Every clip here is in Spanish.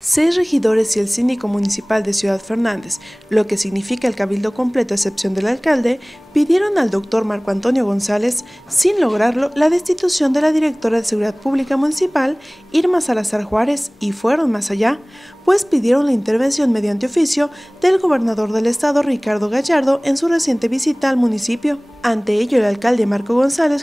Seis regidores y el síndico municipal de Ciudad Fernández, lo que significa el cabildo completo a excepción del alcalde, pidieron al doctor Marco Antonio González, sin lograrlo, la destitución de la directora de Seguridad Pública Municipal, Irma Salazar Juárez, y fueron más allá, pues pidieron la intervención mediante oficio del gobernador del estado, Ricardo Gallardo, en su reciente visita al municipio. Ante ello, el alcalde Marco González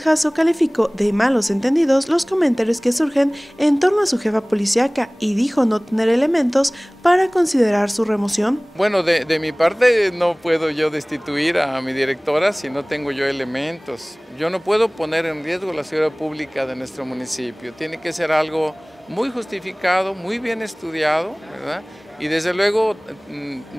Jasso calificó de malos entendidos los comentarios que surgen en torno a su jefa policíaca y dijo no tener elementos para considerar su remoción. Bueno, de, de mi parte no puedo yo destituir a mi directora si no tengo yo elementos. Yo no puedo poner en riesgo la seguridad pública de nuestro municipio. Tiene que ser algo muy justificado, muy bien estudiado, ¿verdad? Y desde luego, mm,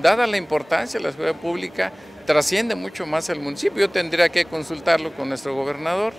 dada la importancia de la seguridad pública, trasciende mucho más el municipio. Yo tendría que consultarlo con nuestro gobernador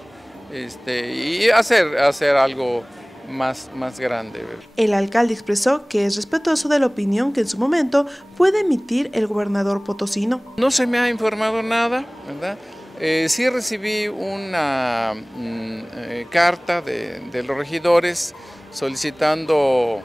este, y hacer, hacer algo más, más grande. El alcalde expresó que es respetuoso de la opinión que en su momento puede emitir el gobernador potosino. No se me ha informado nada, ¿verdad? Eh, sí recibí una mm, eh, carta de, de los regidores solicitando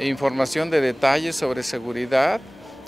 información de detalles sobre seguridad.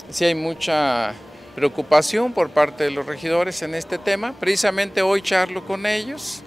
Sí hay mucha preocupación por parte de los regidores en este tema. Precisamente hoy charlo con ellos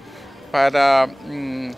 para mm,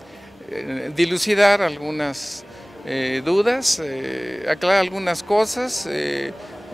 eh, dilucidar algunas eh, dudas, eh, aclarar algunas cosas.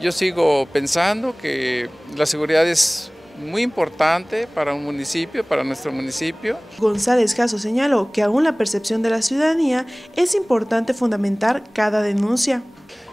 yo sigo pensando que la seguridad es muy importante para un municipio, para nuestro municipio. González Caso señaló que aún la percepción de la ciudadanía es importante fundamentar cada denuncia.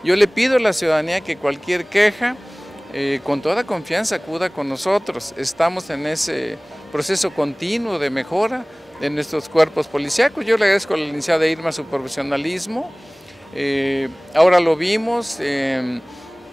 Yo le pido a la ciudadanía que cualquier queja eh, con toda confianza acuda con nosotros. Estamos en ese proceso continuo de mejora de nuestros cuerpos policíacos. Yo le agradezco a la licenciada Irma su profesionalismo. Eh, ahora lo vimos en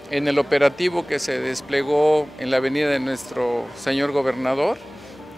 el operativo que se desplegó en la avenida de nuestro señor gobernador.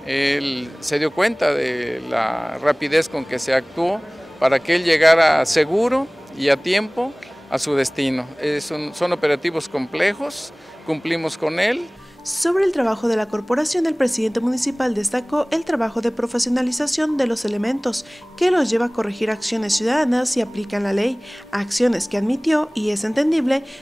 Él se dio cuenta de la rapidez con que se actuó para que él llegara seguro y a tiempo a su destino. son, son operativos complejos, cumplimos con él. Sobre el trabajo de la corporación, el presidente municipal destacó el trabajo de profesionalización de los elementos, que los lleva a corregir acciones ciudadanas y aplican la ley, acciones que admitió, y es entendible,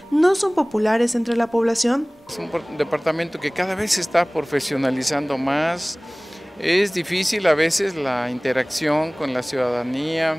no son populares entre la población. Es un departamento que cada vez se está profesionalizando más, es difícil a veces la interacción con la ciudadanía,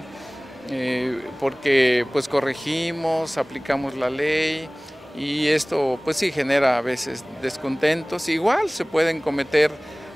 eh, porque pues corregimos, aplicamos la ley, y esto pues sí genera a veces descontentos. Igual se pueden cometer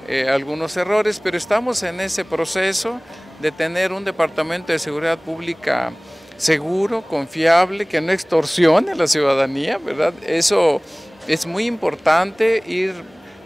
eh, algunos errores, pero estamos en ese proceso de tener un departamento de seguridad pública seguro, confiable, que no extorsione a la ciudadanía, ¿verdad? Eso es muy importante ir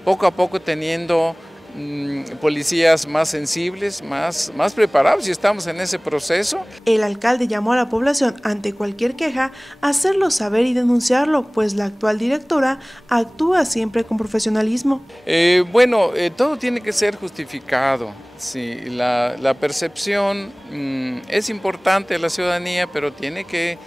poco a poco teniendo Mm, policías más sensibles, más, más preparados y estamos en ese proceso. El alcalde llamó a la población ante cualquier queja a hacerlo saber y denunciarlo, pues la actual directora actúa siempre con profesionalismo. Eh, bueno, eh, todo tiene que ser justificado. Sí, la, la percepción mm, es importante de la ciudadanía, pero tiene que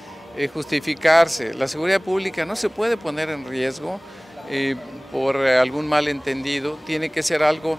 eh, justificarse. La seguridad pública no se puede poner en riesgo por algún malentendido, tiene que ser algo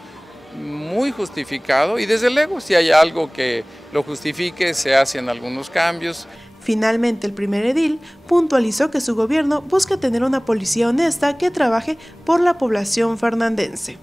muy justificado y desde luego si hay algo que lo justifique se hacen algunos cambios. Finalmente, el primer edil puntualizó que su gobierno busca tener una policía honesta que trabaje por la población fernandense.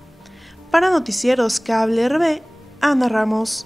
Para Noticieros Cable RB, Ana Ramos.